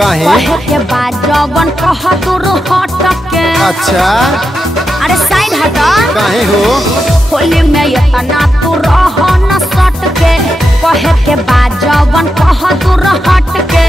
काहे? कहे? के बाद जवन कह दूर हट के अच्छा। अरे साइड हटा। काहे हो? होली में इतना तू रह न सट के कहे के बाद जवन कह दूर हट के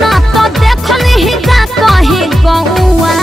ना तो देख ली जा कहीं गौआ।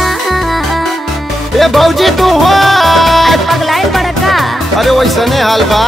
ए भौजी तू हो। अरे पगलाइल बड़का। अरे वैसने हाल बा।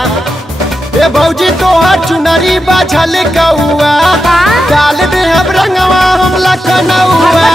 ए भौजी तोहर चुनरी बाझल कौआ। का? डाल दे हम रंगवा हम लखनऊआ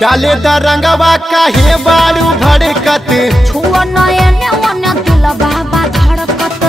डाले द रंगवा काहे बारू भड़कत। छुआ नयने वने दिल बाबा धड़कत।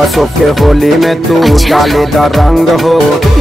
अशोक के होली में तू अच्छा। डाले द रंग हो।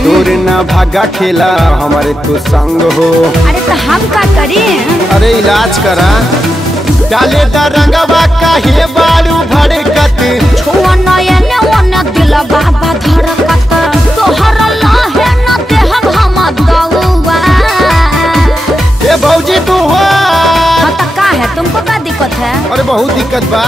दूर न भागा खेला हमारे तू संग हो। अरे तो हम का करी? अरे इलाज करा। डाले द रंगवा काहे बारू भड़कत। छुआ अरे बहुत दिक्कत बा।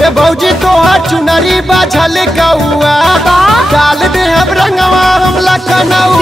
ए भौजी तोहर चुनरी बाझल कौआ काल डाल दे हम रंगवा हम लखनऊआ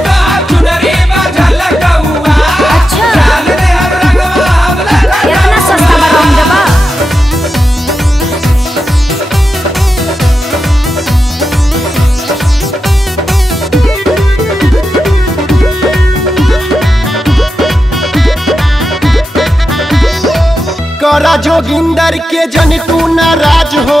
करा जोगिंदर के जन तू नाराज़ हो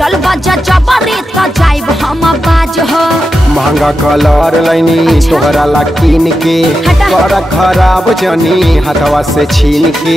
दल बजा जबरी तो जाइब हम बाज हो महँगा कलर लैनी अच्छा। तोहरा ला कीन के। कर खराब जनी हथवा से छीन के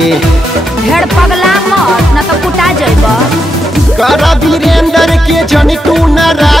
ढेर पगला मत न तो कुटा जाइब करा वीरेंद्र के जन तू नाराज़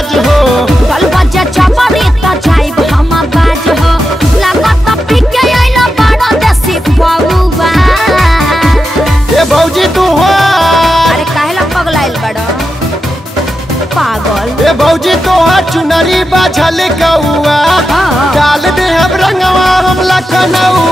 पागल। ए भौजी तोहर चुनरी बाझल कौआ। हाँ। डाल दे हम रंगवा हम लखनऊ